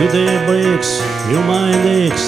Your day breaks, your mind aches.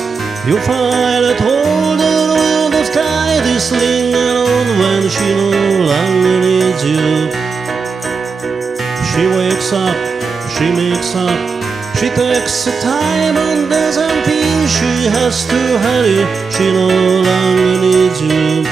You find that all the world of tide is lingering on when she no longer needs you. She wakes up, she makes up, she takes the time and doesn't she has to hurry. She no longer needs you,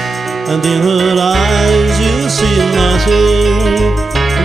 and in her eyes you see nothing.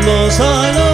No sign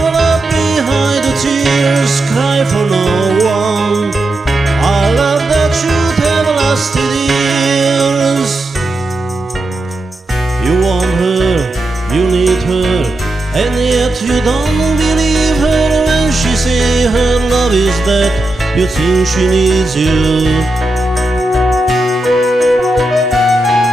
and yet you don't believe her when she say her love is dead. You think she needs you.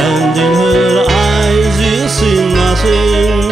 And in her eyes you see nothing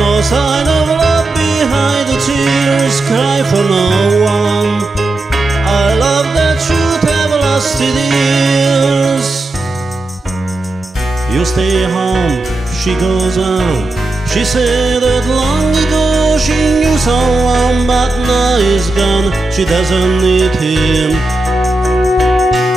No sign of love have lasted years You stay home, she goes on She said that long ago she knew someone But now he's gone, she doesn't need him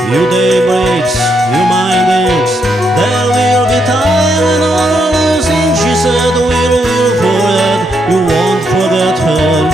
your day breaks, your mind aches. There will be time when all losing. She said, "We'll, we'll forget. You won't forget her."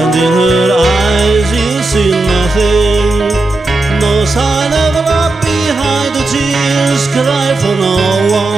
And in her sign of love behind the tears. Cry for no one.